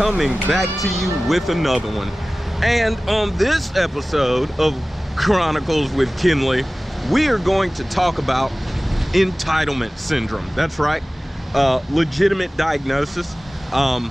coming back to you with another one. And on this episode of Chronicles with Kinley, we are going to talk about entitlement syndrome. That's right, uh, legitimate diagnosis. Um,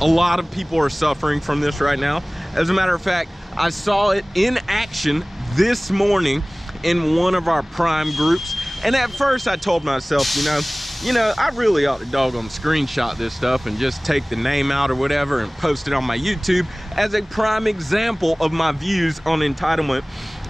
a lot of people are suffering from this right now. As a matter of fact, I saw it in action this morning in one of our prime groups. And at first I told myself, you know, you know, I really ought to doggone screenshot this stuff and just take the name out or whatever and post it on my YouTube as a prime example of my views on entitlement.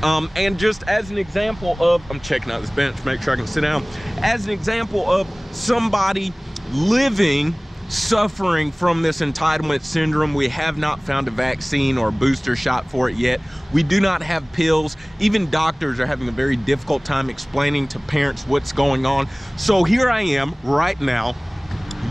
Um, and just as an example of, I'm checking out this bench, make sure I can sit down, as an example of somebody living suffering from this entitlement syndrome. We have not found a vaccine or a booster shot for it yet. We do not have pills. Even doctors are having a very difficult time explaining to parents what's going on. So here I am right now,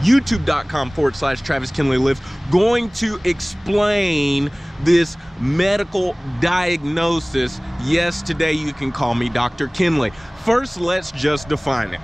youtube.com forward slash Travis Kinley Lives, going to explain this medical diagnosis. Yes, today you can call me Dr. Kinley. First, let's just define it.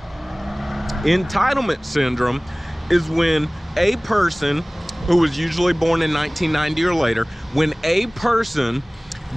Entitlement syndrome is when a person who was usually born in 1990 or later, when a person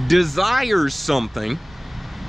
desires something,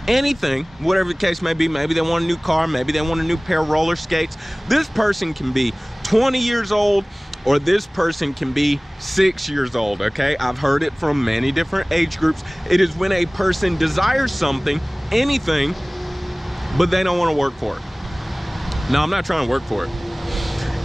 anything, whatever the case may be, maybe they want a new car, maybe they want a new pair of roller skates, this person can be 20 years old or this person can be six years old, okay? I've heard it from many different age groups. It is when a person desires something, anything, but they don't want to work for it. Now, I'm not trying to work for it.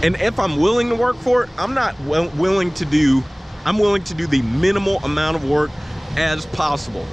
And if I'm willing to work for it, I'm not willing to do, I'm willing to do the minimal amount of work as possible.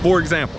For example,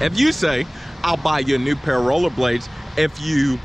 if you say, I'll buy you a new pair of rollerblades if you,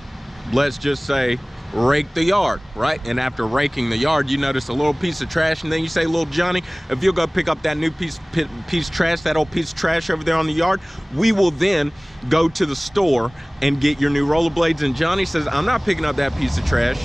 let's just say, rake the yard, right? And after raking the yard, you notice a little piece of trash, and then you say, little Johnny, if you'll go pick up that new piece, piece trash, that old piece of trash over there on the yard, we will then go to the store and get your new rollerblades. And Johnny says, I'm not picking up that piece of trash.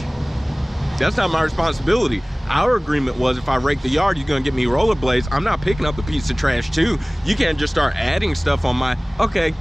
That's not my responsibility. Our agreement was if I rake the yard, you're gonna get me rollerblades. I'm not picking up the piece of trash too. You can't just start adding stuff on my, okay,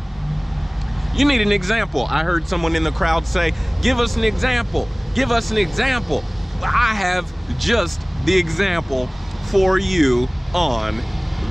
you need an example. I heard someone in the crowd say, give us an example, give us an example. I have just the example for you on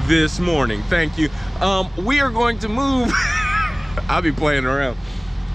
this morning. Thank you. Um, we are going to move. I'll be playing around.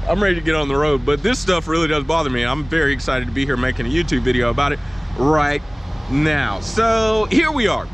I'm ready to get on the road, but this stuff really does bother me. I'm very excited to be here making a YouTube video about it right now. So here we are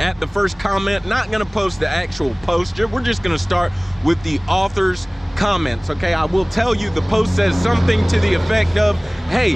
at the first comment. Not gonna post the actual post. We're just gonna start with the author's comments, okay? I will tell you the post says something to the effect of, hey,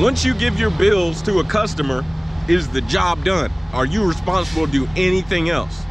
once you give your bills to a customer, is the job done? Are you responsible to do anything else?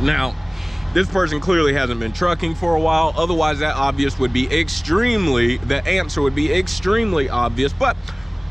Now, this person clearly hasn't been trucking for a while. Otherwise, that obvious would be extremely, the answer would be extremely obvious. But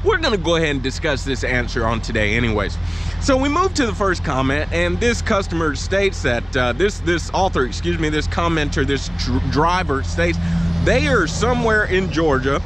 we're gonna go ahead and discuss this answer on today anyways. So we move to the first comment and this customer states that, uh, this, this author, excuse me, this commenter, this dr driver states they are somewhere in Georgia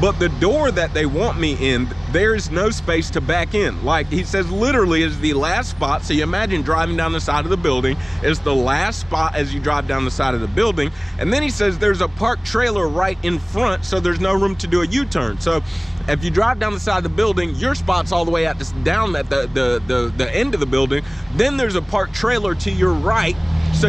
but the door that they want me in there's no space to back in. Like he says literally is the last spot. So you imagine driving down the side of the building. Is the last spot as you drive down the side of the building. And then he says there's a parked trailer right in front so there's no room to do a u-turn. So if you drive down the side of the building your spot's all the way at this down at the, the the the end of the building. Then there's a parked trailer to your right so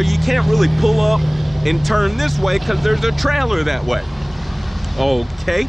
you can't really pull up and turn this way because there's a trailer that way. Okay.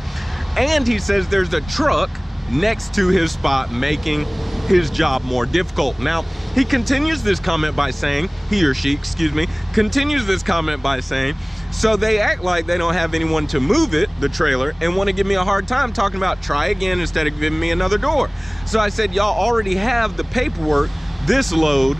And he says there's a truck next to his spot making his job more difficult. Now, he continues this comment by saying, he or she, excuse me, continues this comment by saying, so they act like they don't have anyone to move it, the trailer, and want to give me a hard time talking about try again instead of giving me another door. So I said, y'all already have the paperwork. This load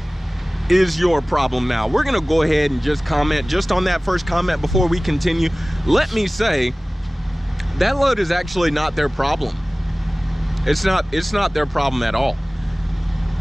is your problem now. We're going to go ahead and just comment just on that first comment before we continue. Let me say that load is actually not their problem. It's not, it's not their problem at all.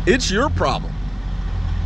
It's your problem.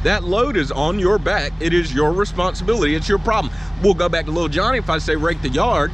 That load is on your back. It is your responsibility. It's your problem. We'll go back to little Johnny if I say rake the yard,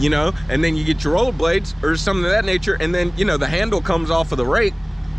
you know, and then you get your rollerblades or something of that nature, and then, you know, the handle comes off of the rake.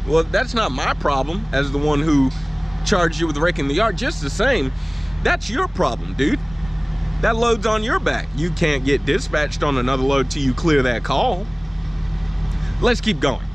Well, that's not my problem as the one who charged you with raking the yard. Just the same, that's your problem, dude that load's on your back. You can't get dispatched on another load till you clear that call. Let's keep going.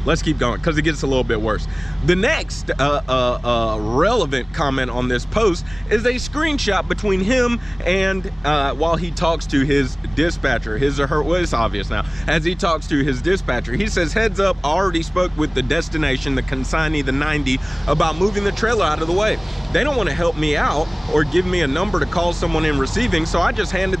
Let's keep going because it gets a little bit worse. The next uh, uh, uh, relevant comment on this post is a screenshot between him and uh, while he talks to his dispatcher, his or her, well, it's obvious now, as he talks to his dispatcher. He says, heads up, already spoke with the destination, the consignee, the 90, about moving the trailer out of the way. They don't want to help me out or give me a number to call someone in receiving, so I just handed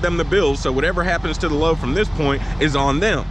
them the bill, so whatever happens to the load from this point is on them.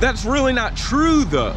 That's really not true though.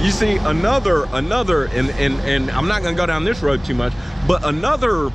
You see, another, another, and, and, and I'm not gonna go down this road too much, but another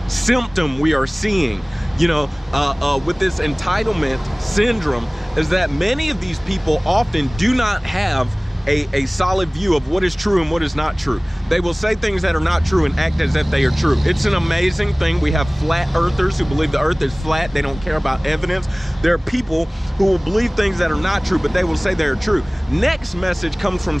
symptom we are seeing, you know, uh, uh, with this entitlement syndrome is that many of these people often do not have a, a solid view of what is true and what is not true. They will say things that are not true and act as if they are true. It's an amazing thing. We have flat earthers who believe the earth is flat. They don't care about evidence. There are people who will believe things that are not true, but they will say they're true. Next message comes from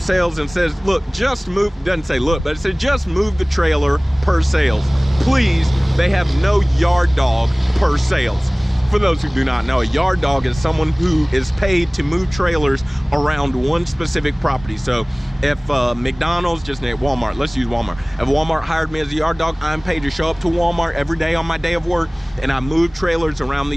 sales and says, look, just move, doesn't say look, but it says just move the trailer per sales. Please, they have no yard dog per sales for those who do not know, a yard dog is someone who is paid to move trailers around one specific property. So if uh, McDonald's, just at Walmart, let's use Walmart. If Walmart hired me as a yard dog, I'm paid to show up to Walmart every day on my day of work and I move trailers around the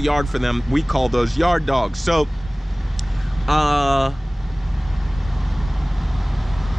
yard for them. We call those yard dogs. So, uh,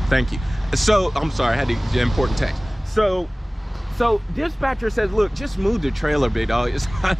thank you. So, I'm sorry, I had the important text. So, so dispatcher says, look, just move the trailer, big dog. It's not,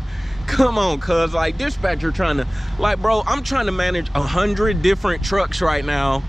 come on cuz like dispatcher trying to like bro i'm trying to manage a hundred different trucks right now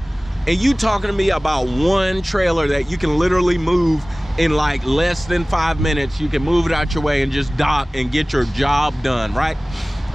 and you talking to me about one trailer that you can literally move in like less than five minutes. You can move it out your way and just dock and get your job done right?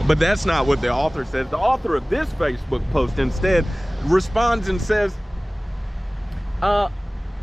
But that's not what the author says. The author of this facebook post instead responds and says uh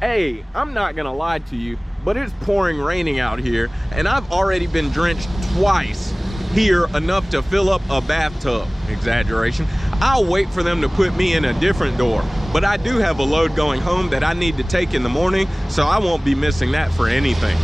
hey i'm not gonna lie to you but it's pouring raining out here and i've already been drenched twice here enough to fill up a bathtub, exaggeration. I'll wait for them to put me in a different door. But I do have a load going home that I need to take in the morning, so I won't be missing that for anything.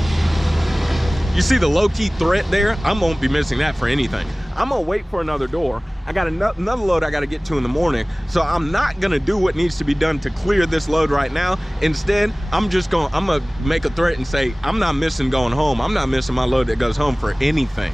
You see the low-key threat there? I won't be missing that for anything. I'm gonna wait for another door. I got another load I gotta get to in the morning. So I'm not gonna do what needs to be done to clear this load right now. Instead, I'm just gonna, I'm gonna make a threat and say, I'm not missing going home. I'm not missing my load that goes home for anything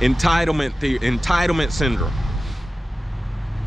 entitlement the entitlement syndrome.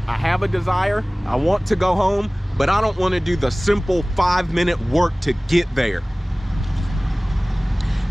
I have a desire. I want to go home but i don't want to do the simple five minute work to get there.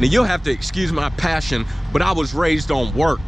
Now you'll have to excuse my passion but i was raised on work.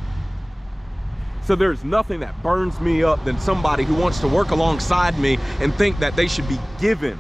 So there's nothing that burns me up than somebody who wants to work alongside me and think that they should be given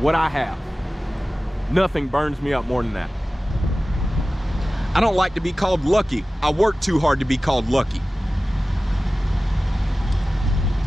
what i have. Nothing burns me up more than that I don't like to be called lucky. I work too hard to be called lucky.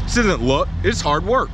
This isn't luck, it's hard work.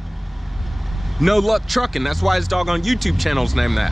No luck trucking, that's why his dog on YouTube channel's named that.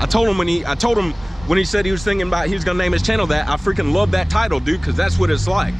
I told him when he, I told him when he said he was thinking about he was gonna name his channel that, I freaking love that title, dude, because that's what it's like.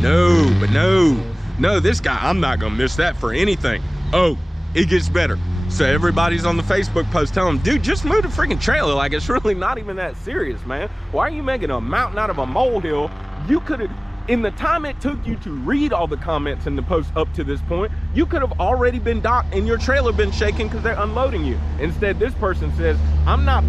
No, but no, no, this guy, I'm not gonna miss that for anything. Oh, it gets better. So everybody's on the Facebook post telling them, dude, just move the freaking trailer. Like it's really not even that serious, man. Why are you making a mountain out of a molehill? You could have, in the time it took you to read all the comments in the post up to this point, you could have already been docked and your trailer been shaking because they're unloading you. Instead, this person says, I'm not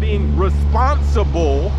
being responsible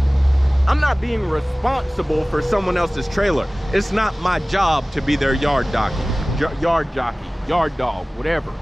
I'm not being responsible for someone else's trailer. It's not my job to be their yard jockey, yard jockey, yard dog, whatever.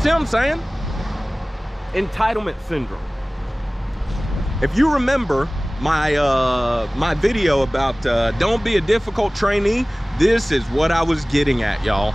See what I'm saying? Entitlement syndrome. If you remember my uh, my video about uh, don't be a difficult trainee, this is what I was getting at, y'all.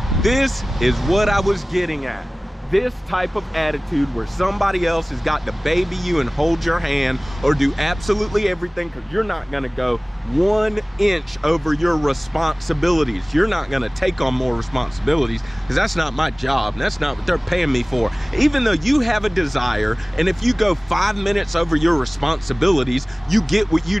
This is what I was getting at this type of attitude where somebody else has got to baby you and hold your hand or do absolutely everything because you're not going to go one inch over your responsibilities. You're not going to take on more responsibilities because that's not my job. that's not what they're paying me for. Even though you have a desire, and if you go five minutes over your responsibilities, you get what you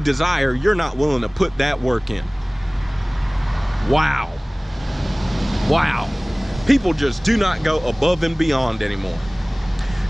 desire, you're not willing to put that work in. Wow. Wow people just do not go above and beyond anymore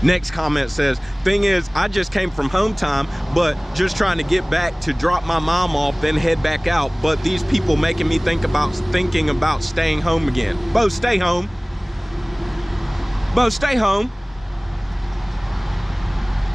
Next comment says, thing is, I just came from home time, but just trying to get back to drop my mom off, then head back out. But these people making me think about thinking about staying home again. Bo, stay home. Bo, stay home.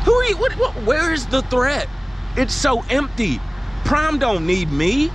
Who are you? What, what, where is the threat? It's so empty. Prime don't need me.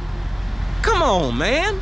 Come on, man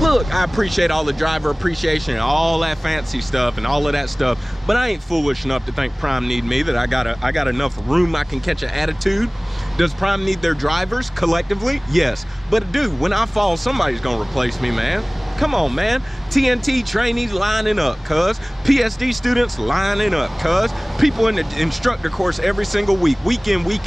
look i appreciate all the driver appreciation and all that fancy stuff and all of that stuff but i ain't foolish enough to think prime need me that i got a i got enough room i can catch an attitude. Does prime need their drivers collectively? Yes. But dude when i fall somebody's gonna replace me man. Come on man. Tnt trainees lining up cuz. Psd students lining up cuz. People in the instructor course every single week week in week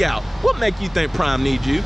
out. What make you think prime need you?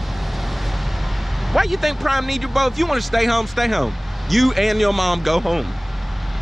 Why you think prime need you both? If you want to stay home stay home you and your mom go home.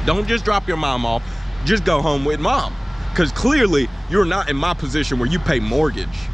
Don't just drop your mom off, just go home with mom. Because clearly you're not in my position where you pay mortgage.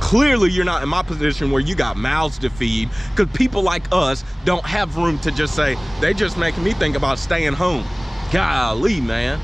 Clearly you're not in my position where you got mouths to feed because people like us don't have room to just say, they just making me think about staying home. Golly, man.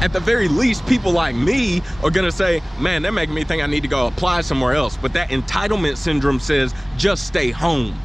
At the very least, people like me are gonna say, man, they're making me think I need to go apply somewhere else. But that entitlement syndrome says, just stay home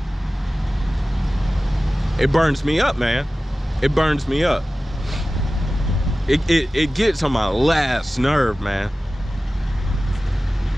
it burns me up, man. It burns me up. It, it, it gets on my last nerve, man.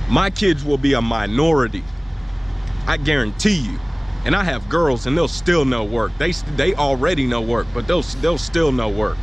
My kids will be a minority. I guarantee you. And I have girls and they'll still know work. They, they already know work, but they'll, they'll still know work.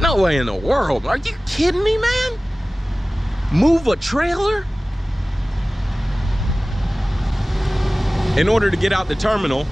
No way in the world. Are you kidding me, man? Move a trailer? In order to get out the terminal,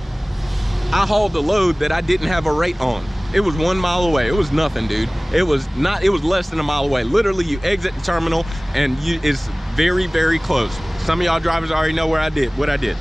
I hauled a load that I didn't have a rate on. It was one mile away. It was nothing, dude. It was not, it was less than a mile away. Literally, you exit the terminal and you it's very, very close. Some of y'all drivers already know where I did, what I did.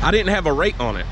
I didn't have a rate on it.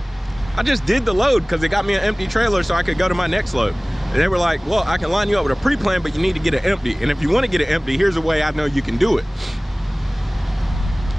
I just did the load because it got me an empty trailer so I could go to my next load. And they were like, well, I can line you up with a pre-plan, but you need to get it empty. And if you want to get it empty, here's a way I know you can do it.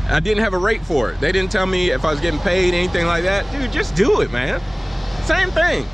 I didn't have a rate for it. They didn't tell me if I was getting paid, anything like that. Dude, just do it, man. Same thing.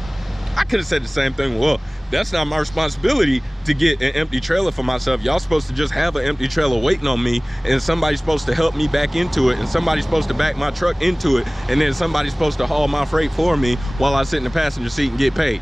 I could have said the same thing. Well, that's not my responsibility to get an empty trailer for myself. Y'all supposed to just have an empty trailer waiting on me and somebody's supposed to help me back into it and somebody's supposed to back my truck into it and then somebody's supposed to haul my freight for me while I sit in the passenger seat and get paid.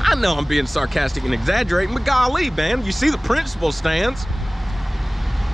I know I'm being sarcastic and exaggerating, but golly, man, you see the principle stands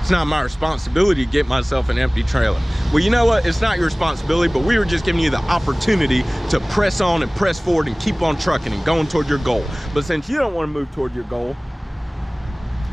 it's not my responsibility to get myself an empty trailer. Well, you know what? It's not your responsibility, but we were just giving you the opportunity to press on and press forward and keep on trucking and going toward your goal. But since you don't want to move toward your goal,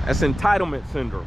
that's entitlement syndrome.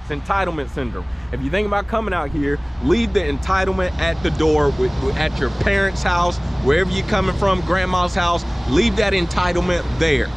It's entitlement syndrome. If you think about coming out here, leave the entitlement at the door, with, at your parents' house, wherever you're coming from, grandma's house, leave that entitlement there.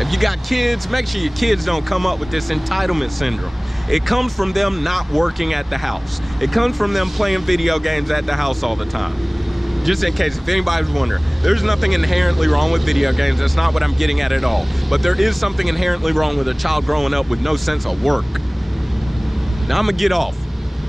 If you got kids, make sure your kids don't come up with this entitlement syndrome. It comes from them not working at the house. It comes from them playing video games at the house all the time. Just in case, if anybody's wondering, there's nothing inherently wrong with video games. That's not what I'm getting at at all. But there is something inherently wrong with a child growing up with no sense of work. Now I'm gonna get off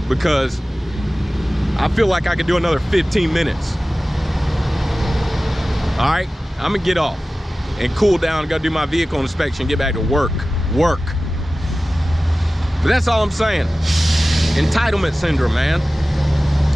because I feel like I could do another 15 minutes. All right, I'm gonna get off and cool down and go do my vehicle inspection, get back to work, work. But that's all I'm saying. Entitlement syndrome, man.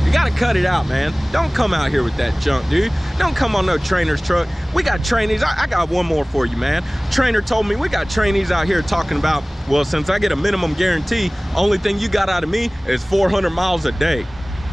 You gotta cut it out, man. Don't come out here with that junk, dude. Don't come on no trainer's truck. We got trainees. I, I, got one more for you, man. Trainer told me we got trainees out here talking about, well, since I get a minimum guarantee, only thing you got out of me is 400 miles a day.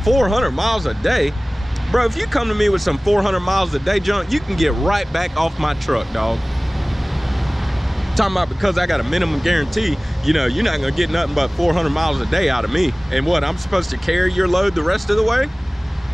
400 miles a day? Bro, if you come to me with some 400 miles a day junk, you can get right back off my truck, dog. Talking about because I got a minimum guarantee, you know, you're not gonna get nothing but 400 miles a day out of me. And what, I'm supposed to carry your load the rest of the way?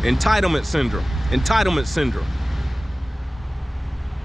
Entitlement syndrome, entitlement syndrome.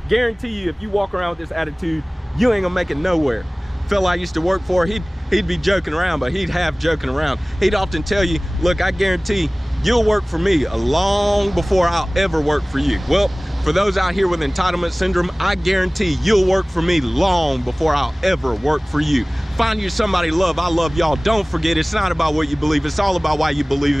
Guarantee you, if you walk around with this attitude, you ain't gonna make it nowhere. Fella I used to work for, he'd, he'd be joking around, but he'd have joking around. He'd often tell you, look, I guarantee you'll work for me long before I'll ever work for you. Well, for those out here with entitlement syndrome, I guarantee you'll work for me long before I'll ever work for you. Find you somebody love. I love y'all. Don't forget, it's not about what you believe. It's all about why you believe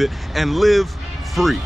it and live free.